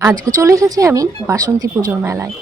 আজকে চলে এসেছি আমি বাসন্তী পুজোর মেলায়।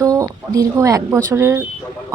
তো দীর্ঘ এক বছরের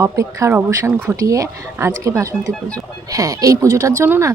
অপেক্ষার অবসান ঘটিয়ে আজকে বাসন্তী পুজো। হ্যাঁ এই পুজোটার জন্য না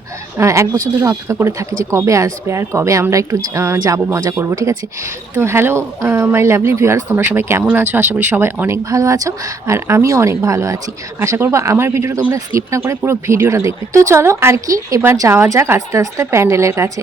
এক বছর ধরে অপেক্ষা করে থাকি যে কবে আসবে আর কবে আমরা একটু যাব, মজা করব, ঠিক আছে? তো হ্যালো মাই লাভলি ভিউয়ার্স তোমরা সবাই কেমন আছো? আশা করি সবাই অনেক ভালো আছো আর আমিও অনেক ভালো আছি। আশা করব আমার ভিডিওটা তোমরা স্কিপ না করে পুরো ভিডিওটা দেখবে। তো চলো আর কি, এবার যাওয়া যাক আস্তে আস্তে প্যান্ডেলের কাছে।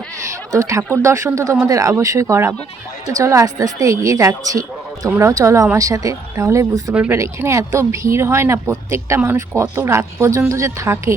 তো ঠাকুর দর্শন তো তোমাদের অবশ্যই করাবো। তো চলো আস্তে আস্তে এগিয়ে যাচ্ছি। তোমরাও চলো আমার সাথে। তাহলে বুঝতে পারবে আর এখানে এত ভিড় হয় না, প্রত্যেকটা মানুষ কত রাত পর্যন্ত যে থাকে।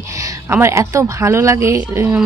আমার এত ভালো লাগে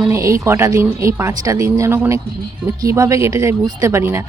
মানে এই কটা দিন, এই পাঁচটা দিন যেন কোনো কীভাবে কেটে যায় বুঝতে পারি না।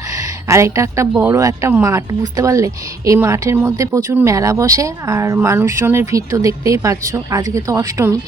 আর এটা একটা বড় একটা মাঠ, বুঝতে পারলে? এই মাঠের মধ্যে প্রচুর মেলা বসে, আর মানুষজনের ভিড় তো দেখতেই পাচ্ছ। আজকে তো অষ্টমী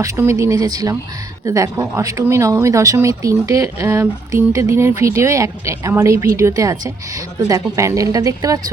অষ্টমী দিন এসেছিলাম। তো দেখো, অষ্টমী, নবমী, দশমী তিনটে তিনটে দিনের ভিডিও একটা আমার এই ভিডিওতে আছে। তো দেখো, প্যান্ডেলটা দেখতে পাচ্ছ?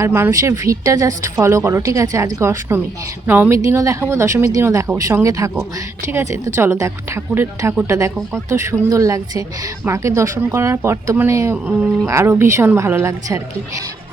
আর মানুষের ভিড়টা জাস্ট ফলো করো, ঠিক আছে? আজকে অষ্টমী। নবমীর দিনও দেখাবো, দশমীর দিনও দেখাবো, সঙ্গে থাকো, ঠিক আছে? তো চলো, দেখো, ঠাকুরের, ঠাকুরটা দেখো, কত সুন্দর লাগছে। মাকে দর্শন করার পর তো মানে আরও ভীষণ ভালো লাগছে আর কি।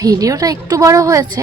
ভিডিওটা একটু বড় হয়েছে,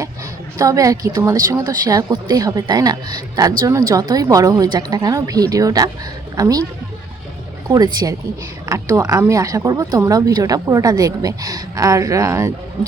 তবে আর কি তোমাদের সঙ্গে তো শেয়ার করতেই হবে, তাই না? তার জন্য যতই বড় হয়ে যাক না কেন, ভিডিওটা আমি করেছি আর কি। আর তো আমি আশা করব তোমরাও ভিডিওটা পুরোটা দেখবে। আর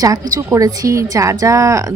যা কিছু করেছি, যা যা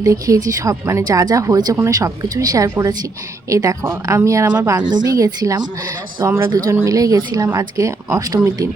দেখিয়েছি, সব মানে যা যা হয়েছে ওখানে সব কিছুই শেয়ার করেছি। এই দেখো, আমি আর আমার বান্ধবী গেছিলাম, তো আমরা দুজন মিলেই গেছিলাম আজকে অষ্টমীর দিন।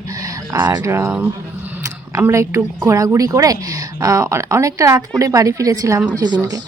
আর আমরা একটু ঘোরাঘুরি করে অনেকটা রাত করে বাড়ি ফিরেছিলাম সেদিনকে।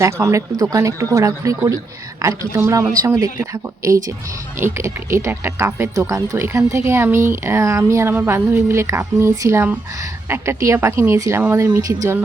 দেখো, আমরা একটু দোকানে একটু ঘোরাঘুরি করি। আর কি, তোমরা আমাদের সঙ্গে দেখতে থাকো। এই যে, এই এটা একটা কাপের দোকান। তো এখান থেকে আমি আমি আর আমার বান্ধবী মিলে কাপ নিয়েছিলাম, একটা টিয়া পাখি নিয়েছিলাম আমাদের মিঠির জন্য।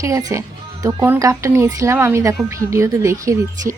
ঠিক আছে? তো কোন কাপটা নিয়েছিলাম আমি দেখো ভিডিওতে দেখিয়ে দিচ্ছি।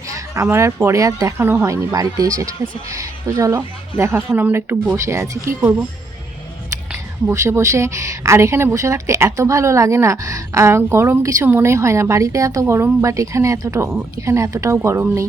আমার আর পরে আর দেখানো হয়নি বাড়িতে এসে, ঠিক আছে? তো চলো, দেখো, এখন আমরা একটু বসে আছি। কি করব? বসে বসে, আর এখানে বসে থাকতে এত ভালো লাগে না। গরম কিছু মনে হয় না। বাড়িতে এত গরম বাট এখানে এতটা, এখানে এতটাও গরম নেই।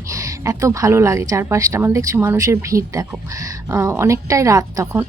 এত ভালো লাগে চারপাশটা। মানে দেখছ মানুষের ভিড়, দেখো। অনেকটাই রাত তখন,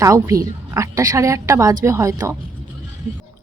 তাও ভিড়। আটটা সাড়ে আটটা বাজবে হয়তো।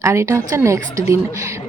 আর এটা হচ্ছে নেক্সট দিন।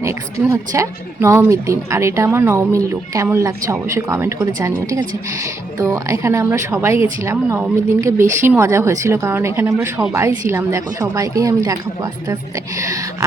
নেক্সট দিন হচ্ছে নবমীর দিন। আর এটা আমার নবমীর লুক কেমন লাগছে অবশ্যই কমেন্ট করে জানিও, ঠিক আছে? তো এখানে আমরা সবাই গেছিলাম। নবমীর দিনকে বেশি মজা হয়েছিল কারণ এখানে আমরা সবাই ছিলাম। দেখো, সবাইকেই আমি দেখাবো আস্তে আস্তে।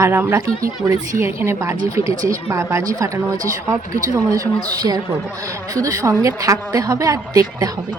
আর আমরা কি কি করেছি, এখানে বাজি ফেটেছে বাজি ফাটানো হয়েছে সব কিছু তোমাদের সঙ্গে শেয়ার করব। শুধু সঙ্গে থাকতে হবে আর দেখতে হবে।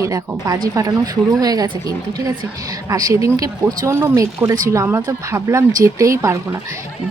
এই দেখো, বাজি ফাটানো শুরু হয়ে গেছে কিন্তু, ঠিক আছে? আর সেদিনকে প্রচণ্ড মেঘ করেছিল। আমরা তো ভাবলাম যেতেই পারব। না।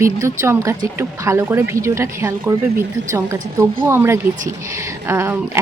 বিদ্যুৎ চমকাচ্ছে, একটু ভালো করে ভিডিওটা খেয়াল করবে বিদ্যুৎ চমকাচ্ছে, তবুও আমরা গেছি।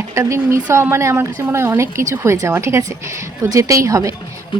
একটা দিন মিস হওয়া মানে আমার কাছে মনে হয় অনেক কিছু হয়ে যাওয়া, ঠিক আছে? তো যেতেই হবে।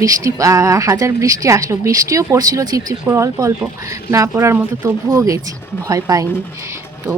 বৃষ্টি হাজার বৃষ্টি আসলো। বৃষ্টিও পড়ছিল চিপচিপ করে অল্প অল্প, না পড়ার মতো তবুও গেছি, ভয় পাইনি। তো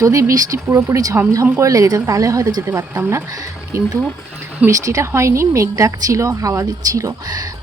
যদি বৃষ্টি পুরোপুরি ঝমঝম করে লেগে যেত তাহলে হয়তো যেতে পারতাম না। কিন্তু বৃষ্টিটা হয়নি, মেঘ ডাক ছিল হাওয়া দিচ্ছিল।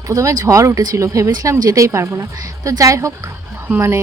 প্রথমে ঝড় উঠেছিল, ভেবেছিলাম যেতেই পারব না। তো যাই হোক মানে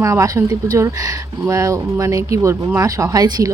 মা বাসন্তী পুজোর মানে কি বলব, মা সহায় ছিল।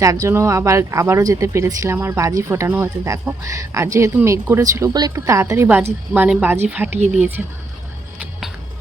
যার জন্য আবার, আবারও যেতে পেরেছিলাম, আর বাজি ফোটানো হয়েছে, দেখো। আর যেহেতু মেঘ করেছিল বলে একটু তাড়াতাড়ি বাজি মানে বাজি ফাটিয়ে দিয়েছে।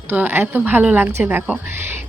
তো এত ভালো লাগছে দেখো।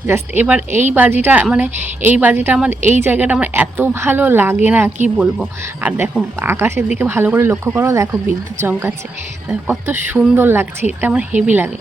জাস্ট এবার এই বাজিটা মানে এই বাজিটা আমার এই জায়গাটা আমার এত ভালো লাগে না কি বলব? আর দেখো আকাশের দিকে ভালো করে লক্ষ্য করো দেখো বিদ্যুৎ চমকাচ্ছে। দেখো কত সুন্দর লাগছে এটা আমার হেভি লাগে।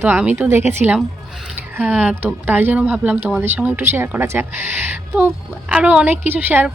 তো আমি তো দেখেছিলাম। হ্যাঁ, তো তাই জন্য ভাবলাম তোমাদের সঙ্গে একটু শেয়ার করা যাক। তো আরও অনেক কিছু শেয়ার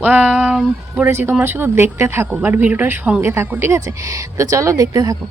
করেছি তোমরা শুধু দেখতে থাকো বাট ভিডিওটার সঙ্গে থাকো ঠিক আছে? তো চলো দেখতে থাকো।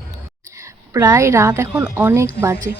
প্রায় রাত এখন অনেক বাজে।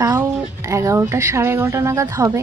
তাও এগারোটা সাড়ে এগারোটা নাগাদ হবে।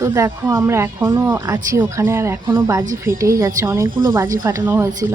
তো দেখো, আমরা এখনও আছি ওখানে আর এখনও বাজি ফেটেই যাচ্ছে। অনেকগুলো বাজি ফাটানো হয়েছিল।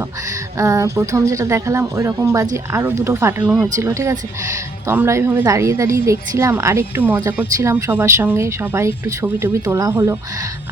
প্রথম যেটা দেখালাম ওই রকম বাজি আরও দুটো ফাটানো হয়েছিল, ঠিক আছে? তো আমরা এইভাবে দাঁড়িয়ে দাঁড়িয়ে দেখছিলাম, আর একটু মজা করছিলাম সবার সঙ্গে। সবাই একটু ছবি টবি তোলা হলো।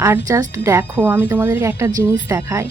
আর জাস্ট দেখো, আমি তোমাদেরকে একটা জিনিস দেখাই।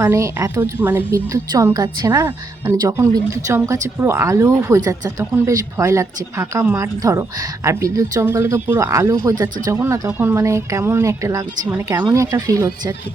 মানে এত মানে বিদ্যুৎ চমকাচ্ছে না? মানে যখন বিদ্যুৎ চমকাচ্ছে, পুরো আলো হয়ে যাচ্ছে। তখন বেশ ভয় লাগছে। ফাঁকা মাঠ ধরো। আর বিদ্যুৎ চমকালে তো পুরো আলো হয়ে যাচ্ছে যখন না, তখন মানে কেমন একটা লাগছে মানে কেমনই একটা ফিল হচ্ছে আর কি।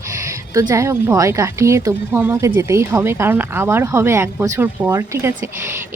তো যাই হোক, ভয় কাটিয়ে তবুও আমাকে যেতেই হবে, কারণ আবার হবে এক বছর পর, ঠিক আছে?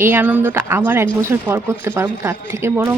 এই আনন্দটা আবার এক বছর পর করতে পারব, তার থেকে বরং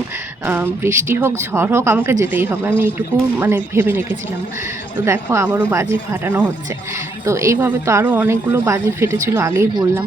বৃষ্টি হোক, ঝড় হোক, আমাকে যেতেই হবে। আমি এইটুকু মানে ভেবে রেখেছিলাম। তো দেখো, আবারও বাজি ফাটানো হচ্ছে। তো এইভাবে তো আরও অনেকগুলো বাজি ফেটেছিল, আগেই বললাম।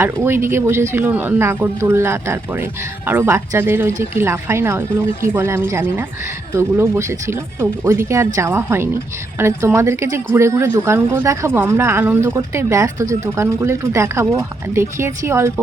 আর ওই দিকে বসেছিল নাগরদোল্লা, তারপরে আরও বাচ্চাদের ওই যে কি লাফায় না, ওইগুলোকে কি বলে আমি জানি না, তো ওগুলোও বসেছিল, তো ওইদিকে আর যাওয়া হয়নি। মানে তোমাদেরকে যে ঘুরে ঘুরে দোকানগুলো দেখাবো, আমরা আনন্দ করতে ব্যস্ত যে দোকানগুলো একটু দেখাবো, দেখিয়েছি অল্প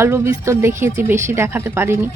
অল্প বিস্তর দেখিয়েছি, বেশি দেখাতে পারিনি।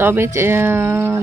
তবে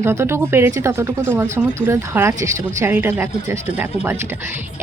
যতটুকু পেরেছি ততটুকু তোমাদের সঙ্গে তুলে ধরার চেষ্টা করছি। আর এটা দেখো জাস্ট দেখো বাজিটা।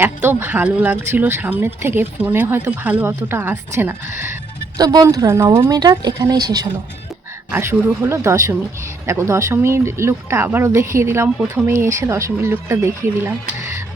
এত ভালো লাগছিল সামনের থেকে, ফোনে হয়তো ভালো অতটা আসছে না। তো বন্ধুরা, নবমীর রাত এখানেই শেষ হলো। আর শুরু হলো দশমী। দেখো, দশমীর লুকটা আবারও দেখিয়ে দিলাম। প্রথমেই এসে দশমীর লুকটা দেখিয়ে দিলাম।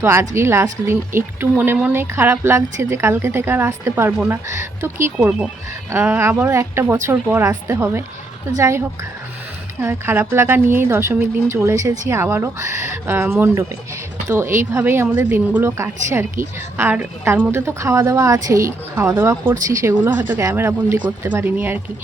তো আজকেই লাস্ট দিন। একটু মনে মনে খারাপ লাগছে যে কালকে থেকে আর আসতে পারব না। তো কি করব? আবারও একটা বছর পর আসতে হবে। তো যাই হোক খারাপ লাগা নিয়েই দশমীর দিন চলে এসেছি আবারও মণ্ডপে। তো এইভাবেই আমাদের দিনগুলো কাটছে আর কি। আর তার মধ্যে তো খাওয়া দাওয়া আছেই। খাওয়া দাওয়া করছি, সেগুলো হয়তো ক্যামেরা বন্দি করতে পারিনি আর কি।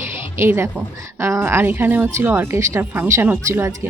এই দেখো আর এখানে হচ্ছিল অর্কেস্ট্রার ফাংশান হচ্ছিল আজকে।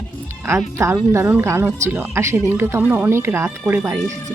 আর দারুণ দারুণ গান হচ্ছিল। আর সেদিনকে তো আমরা অনেক রাত করে বাড়ি এসেছি।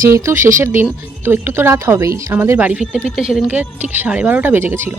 যেহেতু শেষের দিন, তো একটু তো রাত হবেই। আমাদের বাড়ি ফিরতে ফিরতে সেদিনকে ঠিক সাড়ে বারোটা বেজে গেছিল।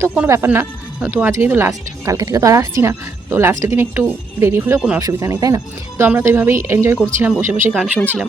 তো কোনো ব্যাপার না তো আজকেই তো লাস্ট কালকে থেকে তো আর আসছি না। তো লাস্টের দিন একটু দেরি হলেও কোনো অসুবিধা নেই, তাই না? তো আমরা তো এইভাবেই এনজয় করছিলাম, বসে বসে গান শুনছিলাম।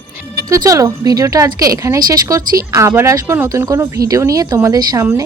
তো চলো, ভিডিওটা আজকে এখানেই শেষ করছি। আবার আসব নতুন কোনো ভিডিও নিয়ে তোমাদের সামনে।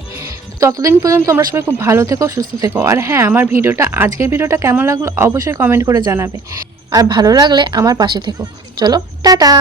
ততদিন পর্যন্ত তোমরা সবাই খুব ভালো থেকো, সুস্থ থেকো। আর হ্যাঁ আমার ভিডিওটা, আজকের ভিডিওটা কেমন লাগল অবশ্যই কমেন্ট করে জানাবে। আর ভালো লাগলে আমার পাশে থেকো। চলো, টাটা!